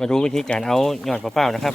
มาดูวิธีการเอายอดเปล่าๆนะครับ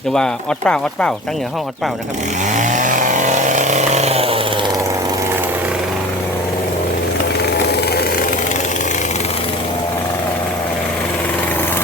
หรือว่าออดเปล่าออดเปล่าตั้งเหนือห้องออดเปล่านะครับ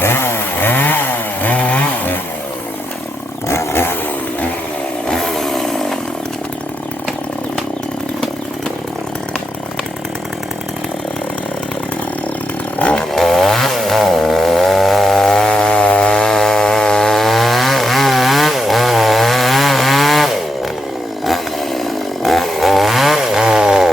เ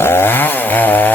Ah.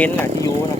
เย็นอะที่อยูนะ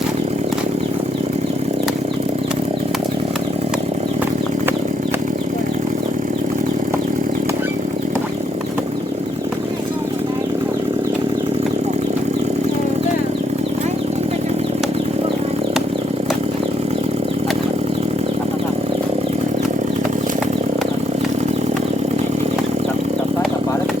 จับจับซ้ายจับขวาแล้วติด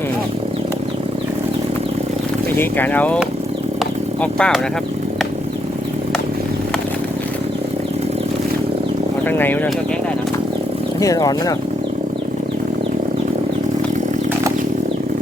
อืมวิธี การเอาออกเปล่านะครับเอาตั้งในมันนี่นะก็แก้งได้นะที่อ่อนมันเนาะ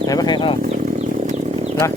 ไหนมาใครเข้าละ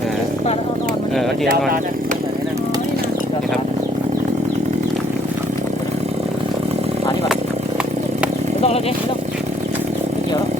เออปลาแล้วอ่อนๆมันเออเอาทีละอ่อนยาวๆนะแบบนี้นะนี่ครับอันนี้ป่ะไม่ต้องแล้วเจ๊ไม่ต้องไม่เกี่ยวแล้ว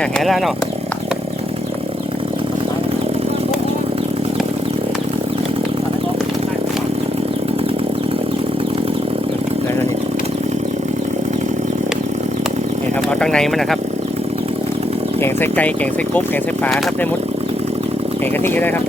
กินอย่างแหละเนาะได้แล้วนี่นี่ครับเอาตั้งในมันนะครับแกงใส่ไก่แกงใส่กบแกงใส่ปลาครับได้หมดแกงกะทิก็ได้ครับ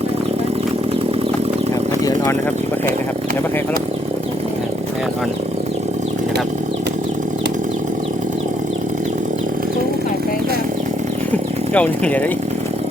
ครับเทียมอ่อนนะครับที่ปลาแขกนะครับแล้วปลาแขกเขาแล้วแอนอ่อนนะครับ เจ้าเนี่ยเดี๋ยว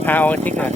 พาเอาติ๊กหน่อย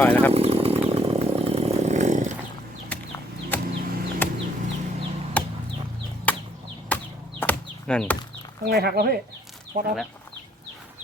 ร้อยแล้วครับ นั่นข้างในหักแล้วพี่พอดเอาแล้ว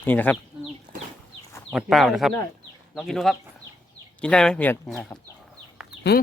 นี่นะครับออดเป้านะครับกิได้ลองกินดูครับกินได้ไหมเพียรนี่นะครับหืม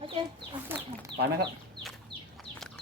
โอเคเอาเสื้อมาหวานไหมครับ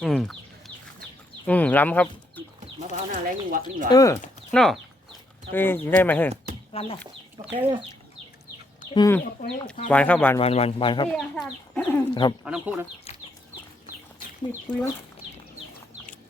อืมอืมล้ำครับมะพร้าวหน้าแรงยิ่งหวานยิ่งหวานเออเนาะเฮ้ยกินได้ไหมเฮ้ย ลำเลยโอเคเนี่ย อืมเอาไปเอทหวานครับหวานหวานหวานหวานครับพี่เอาทครับเอาน้ำพุนะนี่คุยแล้ว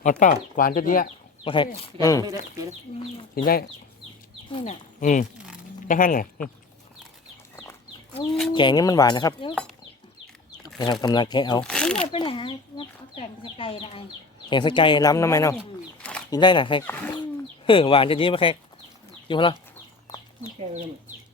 ออดเป้าหวานจะดีอะโอเคพี่แกอืมไม่ได้กินนะำนี่กินได้นี่น่ะอืมแค่หั่นน่ะอืมอู้แกงนี่มันหวานนะครับเดี๋ยวนะครับกำลังแค่เอานี่เอาไปไหนฮะว่าเอาแกงจะไกลนะไอ้แกงใส่ไก่ล้ำทำไมเนาะอืมกินได้นะใครอืมเฮ้ยหวานจะดีไหมใครกินพอละนี่แกงแกแก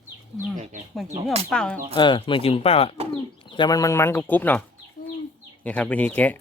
เหมือนกินขนมเปล่าอะเออเหมือนกินเปล่าอะอืมแต่มันมันมันกรุบกรุบเนาะอืมนี่ครับวิธีแกะ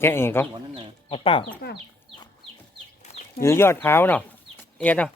แกะเองก็หวานนั่นเลยออดเป้าถูกเปล่าหรือยอดพร้าวเนาะเอ็ดเนาะ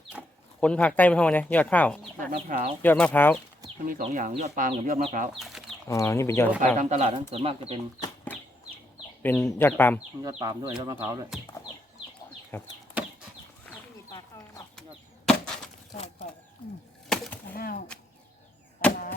คนภาคใต้ไม่เท่าเนี่ยยอดพร้าวยอดมะพร้าวยอดมะพร้าวมันมีสองอย่างยอดปาล์มกับยอดมะพร้าวอ๋อนี่เป็นยอดพวมะกพขายร้าวตามตลาดนั้นส่วนมากจะเป็น เป็นยอดปาล์มยอดปาล์มด้วยยอดมะพร้าวด้วยเอา ที่มีปลาเข้าแล้วเนาะใช่ใช่อ้าวอะไร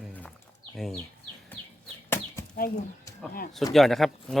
อืมนี่ได้อยู่อะสุดยอดนะครับโน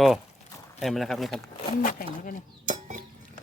ได้มาแล้วครับนี่ครับนี่แต่งให้กันนี่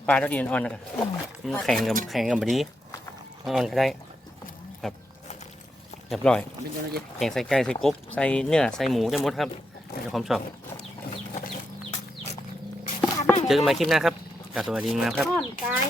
ปลาตัวดีอ่อนๆนะครับอืมมันแข่งกับแข่งกับบดีอ่อนๆก็ได้ ครับเรียบร้อยเอาเป็นตัวละเอียดแกงใส่ไก่ใส่กบใส่เนื้อใส่หมูได้หมดครับแล้วแต่ความชอบอาบน้ำเจอกันใหม่คลิปหน้าครับ กับสวัสดีนะครับอ่อนกาย